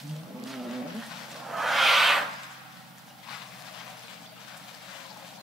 Mm-hmm.